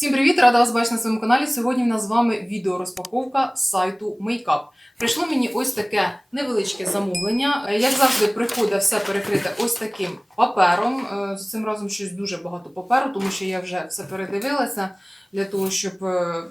Всім привіт! Рада вас бачити на своєму каналі. Сьогодні в нас з вами відеорозпаковка з сайту Makeup. Прийшло мені ось таке невеличке замовлення. Е, Як завжди, приходить все перекрите ось таким папером. Е, З цим разом щось дуже багато паперу, тому що я вже все передивилася для того, щоб е,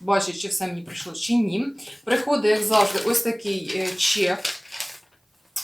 бачити, чи все мені прийшло, чи ні. Приходить, як завжди, ось такий чек.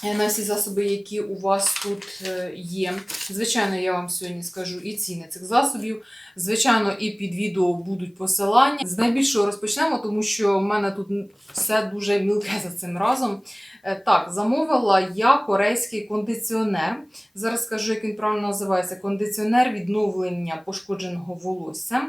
Е, На всі засоби, які у вас тут е, є. Звичайно, я вам сьогодні скажу і ціни цих засобів. Звичайно, і під відео будуть посилання. З найбільшого розпочнемо, тому що в мене тут все дуже мілке за цим разом. Е, Так, замовила я корейський кондиціонер. Зараз скажу, як він правильно називається: кондиціонер відновлення пошкодженого волосся.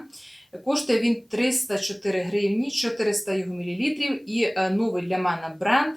Коштує він 304 гривні, 400 його мілілітрів, і новий для мене бренд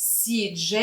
CJ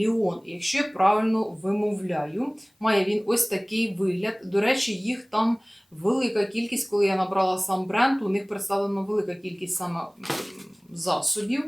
Leon, якщо я правильно вимовляю. Має він ось такий вигляд. До речі, їх там велика кількість, коли я набрала сам бренд, у них представлена велика кількість саме засобів.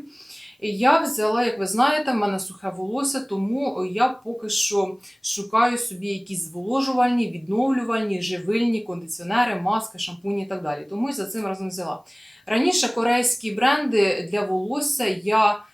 Я взяла, як ви знаєте, в мене сухе волосся, тому я поки що шукаю собі якісь зволожувальні, відновлювальні, живильні кондиціонери, маски, шампуні і так далі. Тому і за цим разом взяла. Раніше корейські бренди для волосся я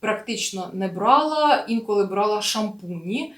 практично не брала, інколи брала шампуні.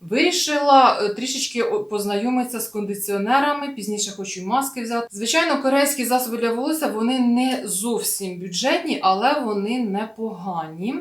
Вирішила е, трішечки познайомитися з кондиціонерами, пізніше хочу й маски взяти. Звичайно, корейські засоби для волосся вони не зовсім бюджетні, але вони непогані.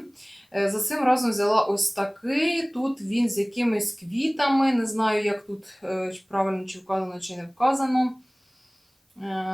Е, За цим разом взяла ось такий. Тут він з якимись квітами. Не знаю, як тут е, правильно чи вказано, чи не вказано.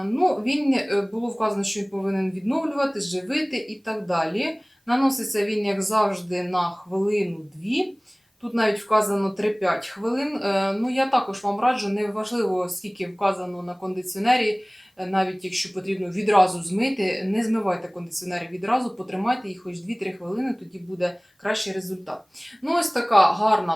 Ну, він було вказано, що він повинен відновлювати, живити і так далі. Наноситься він, як завжди, на хвилину-дві. Тут навіть вказано 3-5 хвилин. Е, Ну, я також вам раджу, не важливо, скільки вказано на кондиціонері, е, навіть якщо потрібно відразу змити, не змивайте кондиціонери відразу, потримайте їх хоч 2-3 хвилини, тоді буде кращий результат. Ну, ось така гарна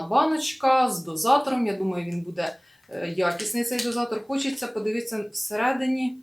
баночка з дозатором. Я думаю, він буде е, якісний цей дозатор. Хочеться подивитися всередині.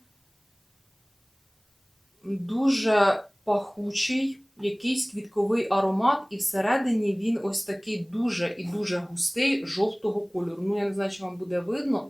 Дуже пахучий, якийсь квітковий аромат, і всередині він ось такий дуже і дуже густий жовтого кольору. Ну, я не знаю, чи вам буде видно.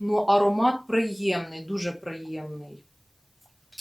Ну, аромат приємний, дуже приємний.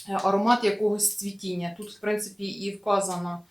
Е, Аромат якогось цвітіння. Тут, в принципі, і вказано,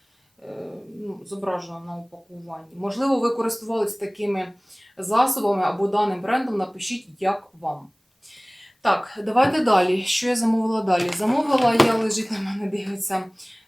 е, ну, зображено на упакуванні. Можливо, ви користувались такими засобами або даним брендом. Напишіть, як вам. Так, давайте далі. Що я замовила далі? Замовила, я лежить на мене, дивиться.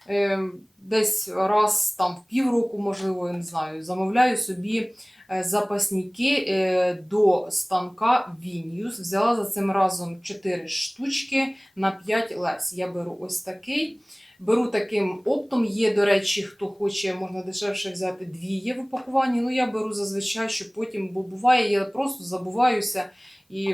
Е, десь раз там в півроку, можливо, я не знаю, замовляю собі е, запасники е, до станка Vinius. Взяла за цим разом 4 штучки на 5 лес. Я беру ось такий. Беру таким оптом. Є, до речі, хто хоче, можна дешевше взяти дві є в упакуванні. Ну, я беру зазвичай, щоб потім, бо буває, я просто забуваюся і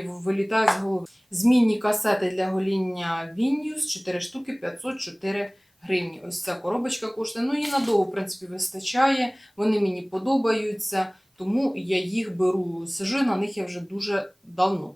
вилітає з голови. Змінні касети для гоління Vinius 4 штуки 504 гривні. Ось ця коробочка коштує. Ну і надовго, в принципі, вистачає. Вони мені подобаються, тому я їх беру. Сижу на них я вже дуже давно.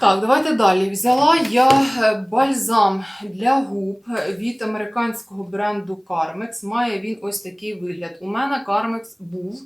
Так, давайте далі. Взяла я е, бальзам для губ від американського бренду Carmex. Має він ось такий вигляд. У мене Carmex був.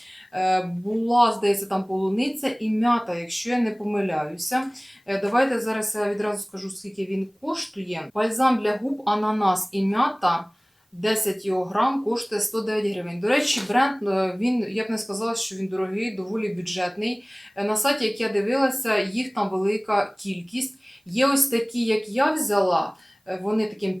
Е, Була, здається, там полуниця і м'ята, якщо я не помиляюся. Е, Давайте зараз я відразу скажу, скільки він коштує. Бальзам для губ, ананас і м'ята 10 його грам коштує 109 гривень. До речі, бренд е, він, я б не сказала, що він дорогий, доволі бюджетний. На сайті, як я дивилася, їх там велика кількість. Є ось такі, як я взяла. Вони таким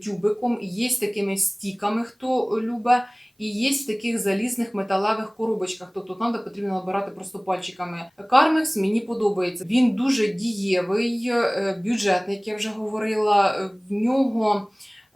тюбиком, є з такими стіками, хто любить, і є в таких залізних металевих коробочках. Тобто там, де потрібно набирати просто пальчиками. Кармекс мені подобається. Він дуже дієвий, е, бюджетний, як я вже говорила. Е, В нього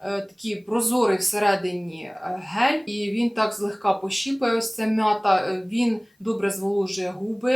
е, такий прозорий всередині гель, і він так злегка пощіпає ось ця м'ята. Він добре зволожує губи,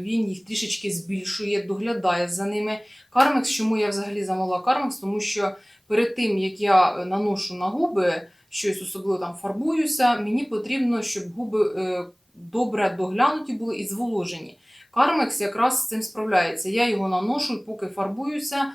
він їх трішечки збільшує, доглядає за ними. Кармекс, чому я взагалі замовила Кармекс? Тому що перед тим як я е, наношу на губи щось особливо там фарбуюся, мені потрібно, щоб губи е, добре доглянуті були і зволожені. Кармекс якраз з цим справляється. Я його наношу, поки фарбуюся,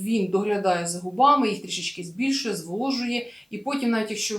він доглядає за губами, їх трішечки збільшує, зволожує. І потім, навіть якщо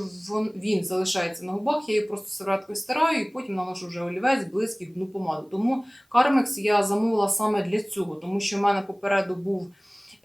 він залишається на губах, я її просто серветкою стираю і потім наношу вже олівець, блиск і помаду. Тому Кармекс я замовила саме для цього, тому що в мене попереду був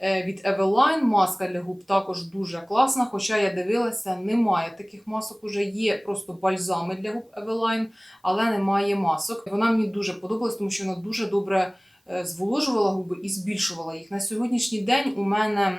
від Eveline маска для губ також дуже класна. Хоча я дивилася, немає таких масок. Уже є просто бальзами для губ Eveline, але немає масок. Вона мені дуже подобалась, тому що вона дуже добре е, зволожувала губи і збільшувала їх. На сьогоднішній день у мене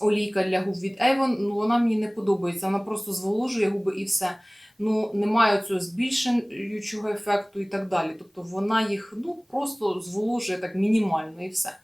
олійка для губ від Avon, ну вона мені не подобається. Вона просто зволожує губи і все. Ну, немає цього збільшуючого ефекту і так далі. Тобто вона їх ну, просто зволожує так мінімально і все.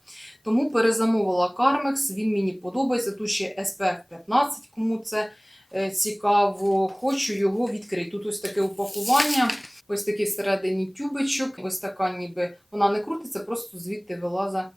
Тому перезамовила Carmex, він мені подобається. Тут ще SPF 15, кому це е, цікаво. Хочу його відкрити. Тут ось таке упакування. Ось такий всередині тюбичок, ось така ніби вона не крутиться, просто звідти вилаза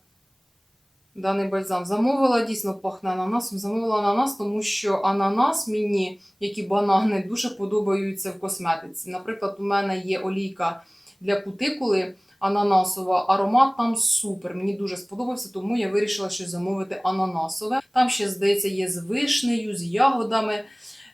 даний бальзам. Замовила дійсно пахне ананасом. Замовила ананас, тому що ананас мені, як і банани, дуже подобаються в косметиці. Наприклад, у мене є олійка для кутикули ананасова, аромат там супер. Мені дуже сподобався, тому я вирішила щось замовити ананасове. Там ще, здається, є з вишнею, з ягодами.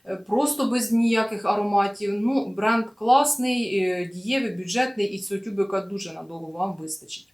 е, Просто без ніяких ароматів. Ну, бренд класний, е, дієвий, бюджетний, і цього тюбика дуже надовго вам вистачить.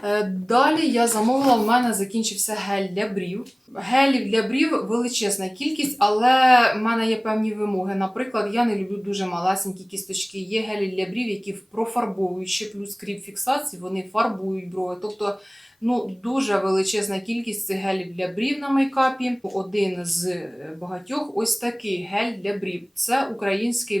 Е, Далі я замовила, в мене закінчився гель для брів. Гелів для брів величезна кількість, але в мене є певні вимоги. Наприклад, я не люблю дуже малесенькі кісточки. Є гелі для брів, які профарбовують ще плюс кріп фіксації, вони фарбують брови. Тобто, ну, дуже величезна кількість цих гелів для брів на мейкапі. Один з багатьох ось такий гель для брів. Це український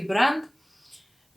бренд.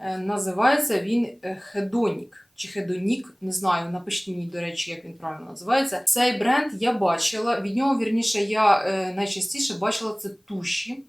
Е, Називається він е, Хедонік чи Хедонік, не знаю, напишіть мені, до речі, як він правильно називається. Цей бренд я бачила. Від нього, вірніше, я е, найчастіше бачила це туші.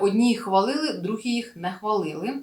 Одні їх хвалили, другі їх не хвалили.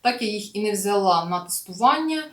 Так я їх і не взяла на тестування.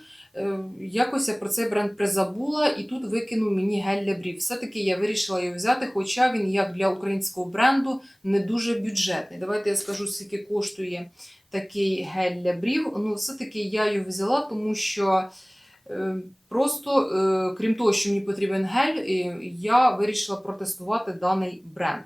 Якось я про цей бренд призабула, і тут викинув мені гель для брів. Все-таки я вирішила його взяти, хоча він, як для українського бренду, не дуже бюджетний. Давайте я скажу, скільки коштує такий гель для брів. Ну, все-таки я його взяла, тому що е, просто, е, крім того, що мені потрібен гель, е, я вирішила протестувати даний бренд.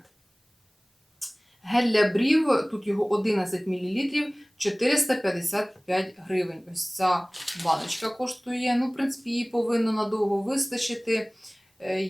Гель для брів, тут його 11 мл, 455 гривень. Ось ця баночка коштує. Ну, в принципі, її повинно надовго вистачити.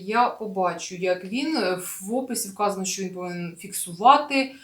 Я побачу, як він. В описі вказано, що він повинен фіксувати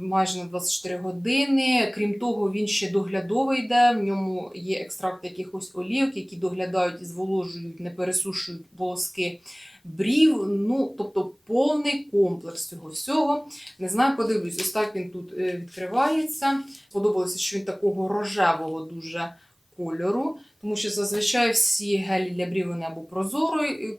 майже на 24 години. Крім того, він ще доглядовий йде. В ньому є екстракт якихось олівок, які доглядають і зволожують, не пересушують волоски брів. Ну, тобто повний комплекс цього всього. Не знаю, подивлюсь, ось так він тут е, відкривається. Подобалося, що він такого рожевого дуже кольору, тому що зазвичай всі гелі для брів вони або прозорі,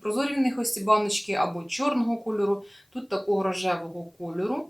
прозорі в них ось ці баночки, або чорного кольору. Тут такого рожевого кольору.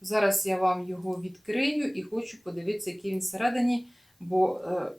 Зараз я вам його відкрию і хочу подивитися, який він всередині, бо е,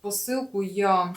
посилку я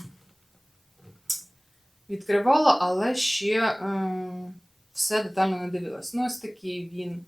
відкривала, але ще е, все детально не дивилась. Ну, ось такий він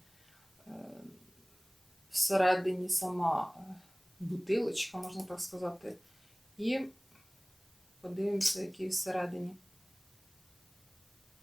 е, всередині сама бутилочка, можна так сказати. І подивимося, який всередині.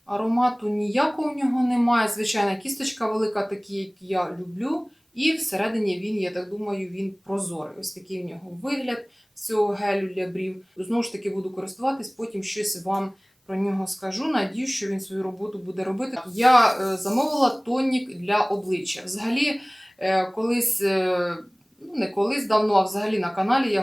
Аромату ніякого в нього немає. Звичайна кісточка велика, такі, як я люблю. І всередині він, я так думаю, він прозорий. Ось такий в нього вигляд цього гелю для брів. Знову ж таки, буду користуватись, потім щось вам про нього скажу. Надію, що він свою роботу буде робити. Я е, замовила тонік для обличчя. Взагалі, е, колись. Е, Ну, не колись давно, а взагалі на каналі я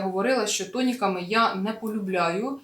говорила, що тоніками я не полюбляю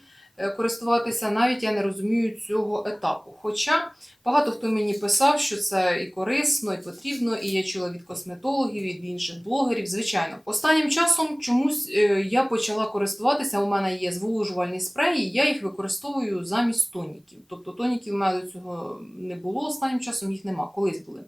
користуватися, навіть я не розумію цього етапу. Хоча багато хто мені писав, що це і корисно, і потрібно, і я чула від косметологів, від інших блогерів. Звичайно, останнім часом чомусь е, я почала користуватися. У мене є зволожувальні спреї, я їх використовую замість тоніків. Тобто тоніків у мене до цього не було останнім часом, їх нема, колись були.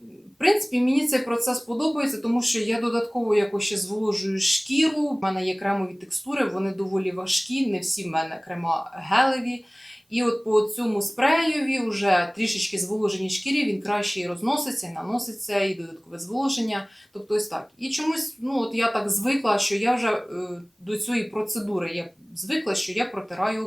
В принципі, мені цей процес подобається, тому що я додатково якось ще зволожую шкіру. У мене є кремові текстури, вони доволі важкі, не всі в мене крема гелеві. І от по цьому спреєві вже трішечки зволоженій шкірі він краще і розноситься, і наноситься, і додаткове зволоження. Тобто ось так. І чомусь, ну от я так звикла, що я вже е, до цієї процедури я звикла, що я протираю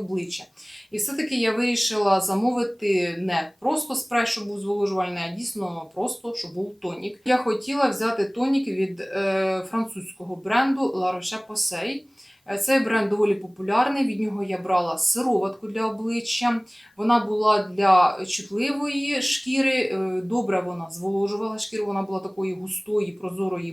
обличчя. І все-таки я вирішила замовити не просто спрей, щоб був зволожувальний, а дійсно просто, щоб був тонік. Я хотіла взяти тонік від е, французького бренду La Roche-Posay. Е, Цей бренд доволі популярний. Від нього я брала сироватку для обличчя. Вона була для чутливої шкіри. е, Добре вона зволожувала шкіру. Вона була такої густої, прозорої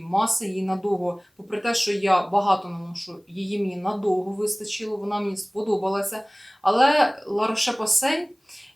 маси. Її надовго, попри те, що я багато наношу, її мені надовго вистачило. Вона мені сподобалася. Але La Roche-Posay,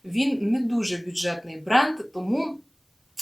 він не дуже бюджетний бренд, тому.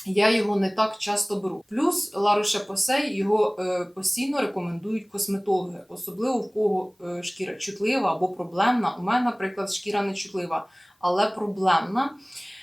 Я його не так часто беру. Плюс La Roche-Posay його е, постійно рекомендують косметологи, особливо в кого е, шкіра чутлива або проблемна. У мене, наприклад, шкіра не чутлива, але проблемна.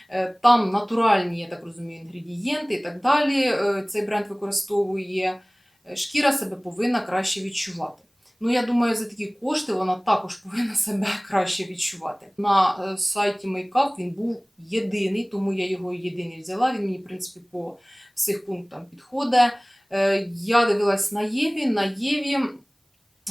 Е, Там натуральні, я так розумію, інгредієнти і так далі. Е, Цей бренд використовує. Е, Шкіра себе повинна краще відчувати. Ну, я думаю, за такі кошти вона також повинна себе краще відчувати. На е, сайті Makeup він був єдиний, тому я його єдиний взяла. Він мені, в принципі, по всіх пунктам підходить. Е, Я дивилась на Єві. На Єві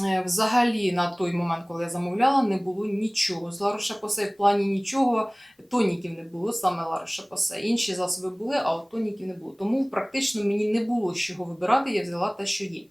е, взагалі на той момент, коли я замовляла, не було нічого. З La Roche-Posay в плані нічого, тоніків не було, саме La Roche-Posay. Інші засоби були, а от тоніків не було. Тому практично мені не було з чого вибирати, я взяла те, що є.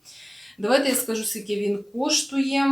Давайте я скажу, скільки він коштує.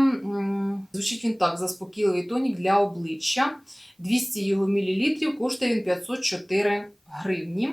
Звучить він так: заспокійливий тонік для обличчя. 200 його мілілітрів, коштує він 504 гривні.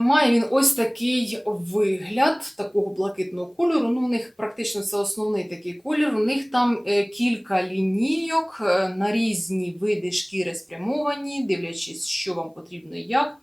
Має він ось такий вигляд такого блакитного кольору. Ну, у них практично це основний такий колір. У них там е, кілька лінійок е, на різні види шкіри спрямовані, дивлячись, що вам потрібно і як.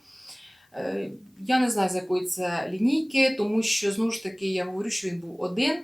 Е, Я не знаю, з якої це лінійки, тому що знову ж таки я говорю, що він був один.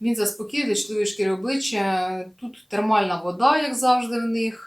Він заспокоює для шкіри обличчя. Тут термальна вода, як завжди, в них.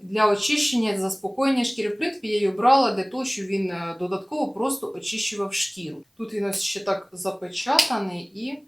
Для очищення, заспокоєння шкіри. В принципі, я її обрала для того, щоб він е, додатково просто очищував шкіру. Тут він ось ще так запечатаний і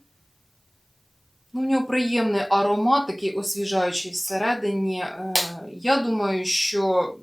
ну, в нього приємний аромат, такий освіжаючий всередині. Е, Я думаю, що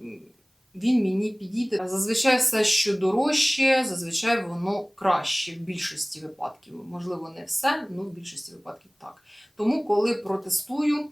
він мені підійде. Зазвичай все, що дорожче, зазвичай воно краще в більшості випадків. Можливо, не все, але в більшості випадків так. Тому, коли протестую,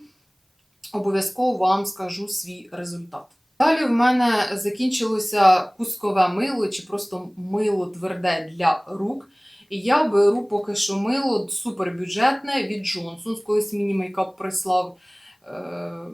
обов'язково вам скажу свій результат. Далі в мене закінчилося кускове мило чи просто мило тверде для рук. І я беру поки що мило супербюджетне від Johnson's. Колись мені мейкап прислав е,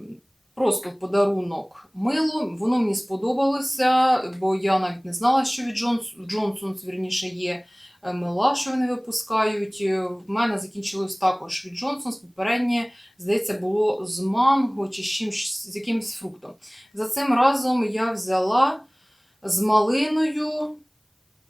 просто подарунок мило. Воно мені сподобалося, бо я навіть не знала, що від Johns- Johnson's, вірніше, є е, мила, що вони випускають. Е, В мене закінчилось також від Johnson's. Попереднє, здається, було з манго чи з, чимсь, з якимось фруктом. За цим разом я взяла з малиною.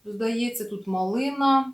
Здається, тут малина,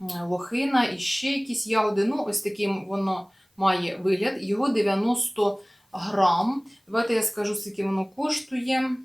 е, лохина і ще якісь ягоди. Ну, ось таким воно має вигляд. Його 90 грам. Давайте я скажу, скільки воно коштує.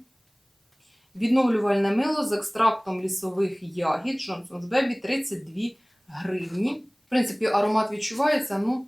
Відновлювальне мило з екстрактом лісових ягід Johnson's Baby 32 гривні. В принципі, аромат відчувається, ну.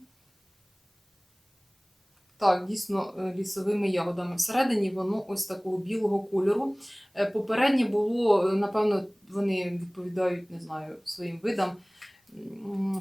Так, дійсно, е, лісовими ягодами. Всередині воно ось такого білого кольору. Е, Попереднє було, е, напевно, вони відповідають, не знаю, своїм видам.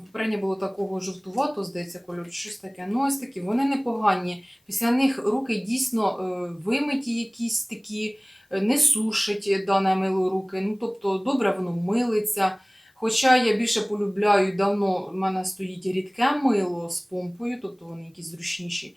Попереднє було такого жовтувато, здається, кольору, щось таке. Ну, ось такі, вони непогані. Після них руки дійсно е, вимиті якісь такі, е, не сушить дане мило руки. Ну, тобто, добре воно милиться. Хоча я більше полюбляю, давно в мене стоїть рідке мило з помпою, тобто вони якісь зручніші.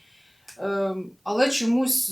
Ем, Але чомусь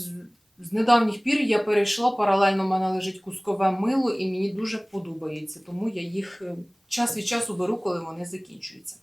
з- недавніх пір я перейшла, паралельно в мене лежить кускове мило, і мені дуже подобається, тому я їх е, час від часу беру, коли вони закінчуються.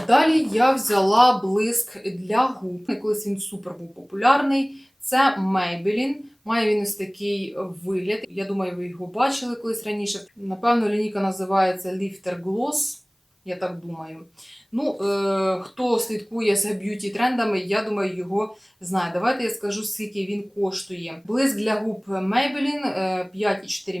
Далі я взяла блиск для губ. Колись він супер був популярний. Це Maybelline. Має він ось такий вигляд. Я думаю, ви його бачили колись раніше. Напевно, лінійка називається Lifter Gloss. я так думаю. Ну, е, хто слідкує за б'юті трендами, я думаю, його знає. Давайте я скажу, скільки він коштує. Блиск для губ Maybelline е, 5,4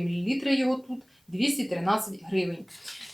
мл його тут 213 гривень.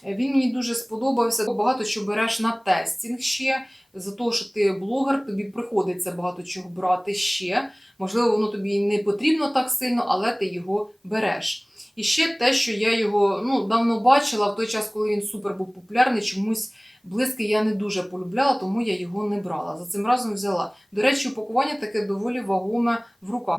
Е, Він мені дуже сподобався. Багато що береш на тестінг ще. За те, що ти блогер, тобі приходиться багато чого брати ще. Можливо, воно тобі не потрібно так сильно, але ти його береш. І ще те, що я його ну, давно бачила в той час, коли він супер був популярний, чомусь блиски я не дуже полюбляла, тому я його не брала. За цим разом взяла. До речі, упакування таке доволі вагоме в руках.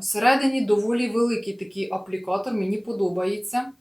Всередині доволі великий такий аплікатор, мені подобається.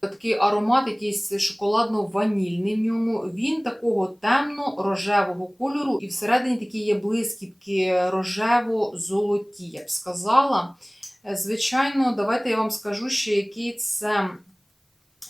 Такий аромат, якийсь шоколадно-ванільний в ньому. Він такого темно-рожевого кольору, і всередині такі є блискітки рожево-золоті, я б сказала. Е, Звичайно, давайте я вам скажу ще, який це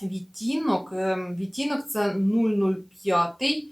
відтінок. Ем, Відтінок це 005.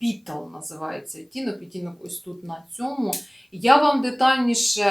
Пітал називається відтінок, відтінок ось тут на цьому. Я вам детальніше,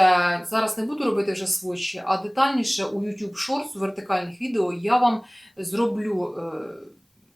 зараз не буду робити вже свочі, а детальніше у YouTube Shorts, у вертикальних відео, я вам зроблю е,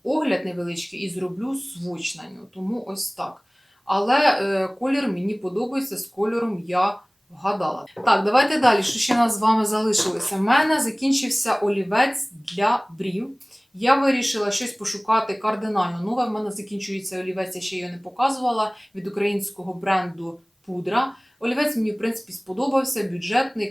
огляд невеличкий і зроблю своч на нього. Тому ось так. Але е, колір мені подобається, з кольором я вгадала. Так, давайте далі. Що ще нас з вами залишилося? У мене закінчився олівець для брів. Я вирішила щось пошукати кардинально нове. В мене закінчується олівець, я ще його не показувала від українського бренду Пудра. Олівець мені, в принципі, сподобався, бюджетний,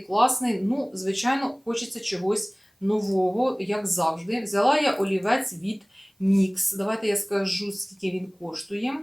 класний. Ну, звичайно, хочеться чогось нового, як завжди. Взяла я олівець від NYX. Давайте я скажу, скільки він коштує.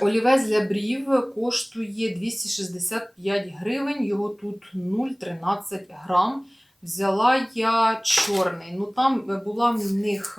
Олівець для брів коштує 265 гривень, його тут 0,13 грам. Взяла я чорний. Ну там е, була в них,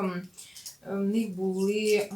в них були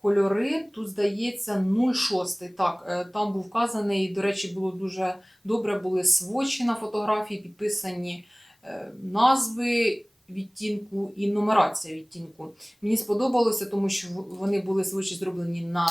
кольори. Тут, здається, 0,6. Так, е, там був вказаний, до речі, було дуже добре, були свочі на фотографії, підписані е, назви відтінку і нумерація відтінку. Мені сподобалося, тому що вони були звичайно зроблені на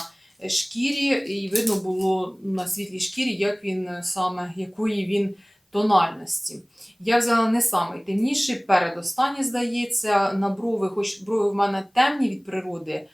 шкірі, і видно було на світлій шкірі, як він е, саме, якої він тональності. Я взяла не самий темніший, передостанній, здається, на брови, хоч брови в мене темні від природи,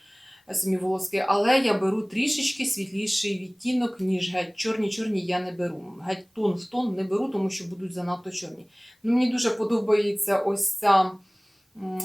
самі волоски, але я беру трішечки світліший відтінок, ніж геть чорні. Чорні я не беру. Геть тон в тон не беру, тому що будуть занадто чорні. Ну, мені дуже подобається ось ця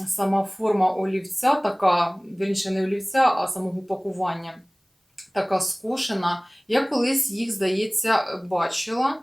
сама форма олівця, така, вірніше, не олівця, а самого пакування, така скошена. Я колись їх, здається, бачила.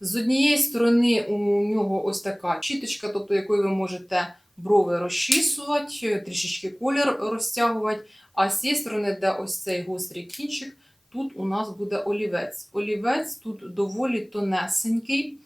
З однієї сторони у нього ось така щіточка, тобто якою ви можете брови розчісувати, трішечки колір розтягувати. А з цієї сторони, де ось цей гострий кінчик, тут у нас буде олівець. Олівець тут доволі тонесенький.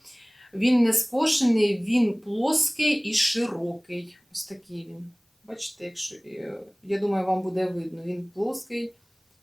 Він не скошений, він плоский і широкий. Ось такий він. Бачите, якщо е, я думаю, вам буде видно. Він плоский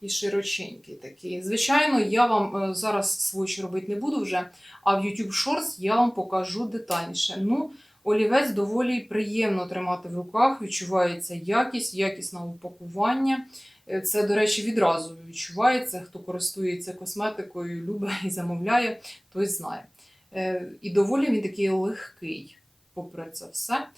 і широченький такий. Звичайно, я вам е, зараз свочі робити не буду вже, а в YouTube Shorts я вам покажу детальніше. Ну, олівець доволі приємно тримати в руках, відчувається якість, якісне упакування. Е, Це, до речі, відразу відчувається. Хто користується косметикою, любить і замовляє, той знає. Е, І доволі він такий легкий, попри це все.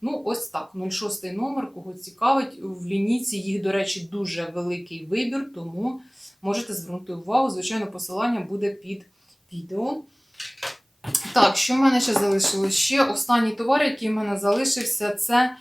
Ну, ось так. 06 номер, кого цікавить. В лінійці їх, до речі, дуже великий вибір, тому можете звернути увагу. Звичайно, посилання буде під відео. Так, що в мене ще залишилось? Ще останній товар, який в мене залишився, це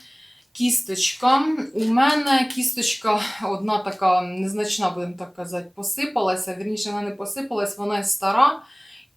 кісточка. У мене кісточка одна така незначна, будемо так казати, посипалася. Вірніше, вона не посипалась, вона стара.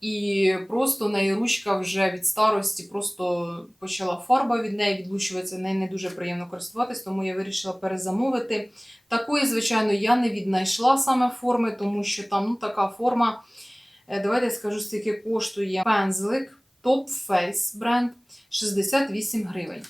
І просто неї ручка вже від старості просто почала фарба від неї відлучуватися, нею не дуже приємно користуватись, тому я вирішила перезамовити. Такої, звичайно, я не віднайшла саме форми, тому що там ну, така форма. Е, Давайте я скажу, скільки коштує пензлик Top Face бренд 68 гривень.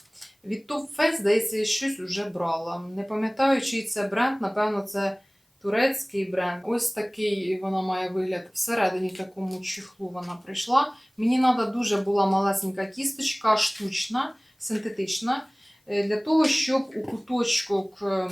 Від Top Face, здається, я щось вже брала. Не пам'ятаю, чий це бренд, напевно, це турецький бренд. Ось такий вона має вигляд. Всередині такому чехлу вона прийшла. Мені треба дуже була малесенька кісточка, штучна, синтетична. Е, Для того, щоб у куточок, ем,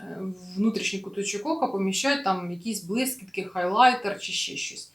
е, внутрішній куточок ока поміщати там якісь блискітки, хайлайтер чи ще щось.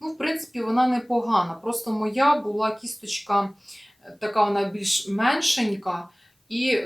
Ну, в принципі, вона непогана. Просто моя була кісточка е, така, вона більш меншенька, І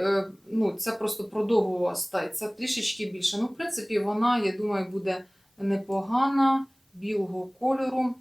ну, це просто продовгова стать, це трішечки більше. Ну, в принципі, вона, я думаю, буде непогана, білого кольору.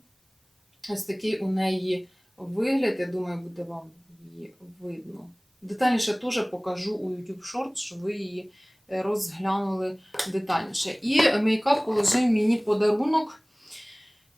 Ось такий у неї вигляд, я думаю, буде вам її видно. Детальніше теж покажу у YouTube Shorts, щоб ви її е, розглянули детальніше. І мейкап положив мені подарунок.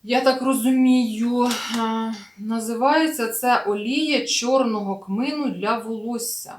Я так розумію, е, називається це олія чорного кмину для волосся.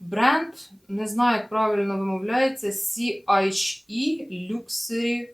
Бренд, не знаю, як правильно вимовляється, CHE Luxury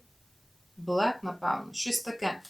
Black, напевно, щось таке.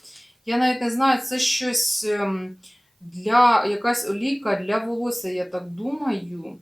Я навіть не знаю, це щось ем, для якась олійка для волосся, я так думаю.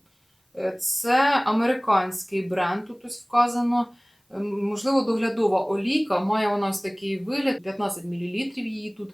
Е, Це американський бренд, тут ось вказано. Ем, Можливо, доглядова олійка. Має вона ось такий вигляд, 15 мл її тут.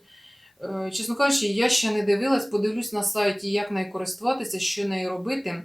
Е, Чесно кажучи, я ще не дивилась, подивлюсь на сайті, як нею користуватися, що нею робити,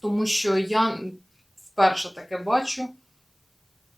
тому що я вперше таке бачу.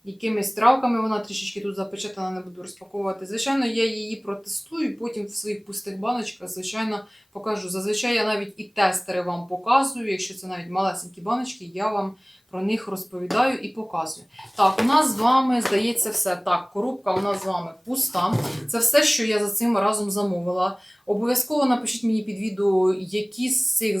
Якимись травками вона трішечки тут запечатана, не буду розпаковувати. Звичайно, я її протестую, потім в своїх пустих баночках, звичайно, покажу. Зазвичай я навіть і тестери вам показую. Якщо це навіть малесенькі баночки, я вам про них розповідаю і показую. Так, у нас з вами здається все. Так, коробка у нас з вами пуста. Це все, що я за цим разом замовила. Обов'язково напишіть мені під відео, які з цих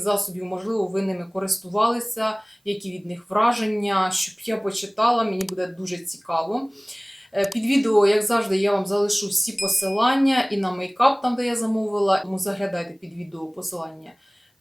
засобів, можливо, ви ними користувалися, які від них враження, щоб я почитала, мені буде дуже цікаво. Е, Під відео, як завжди, я вам залишу всі посилання і на мейкап, там де я замовила. Тому заглядайте під відео посилання.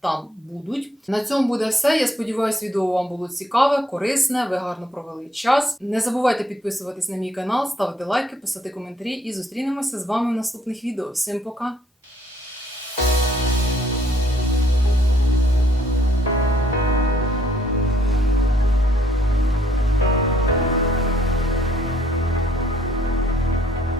Там будуть. На цьому буде все. Я сподіваюся, відео вам було цікаве, корисне, ви гарно провели час. Не забувайте підписуватись на мій канал, ставити лайки, писати коментарі і зустрінемося з вами в наступних відео. Всім пока!